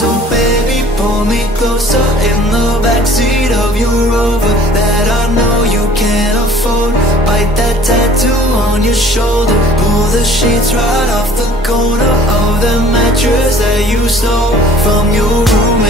So baby, pull me closer in the backseat of your Rover that I know you can't afford. Bite that tattoo on your shoulder. Pull the sheets right off the corner of the mattress that you stole from your roommate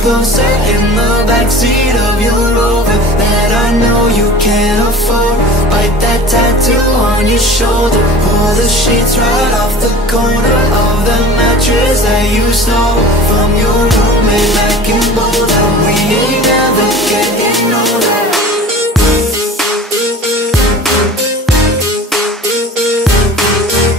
Closer in the backseat of your Rover that I know you can't afford. Bite that tattoo on your shoulder. Pull the sheets right off the corner of the mattress that you stole from your roommate back in Boulder. We ain't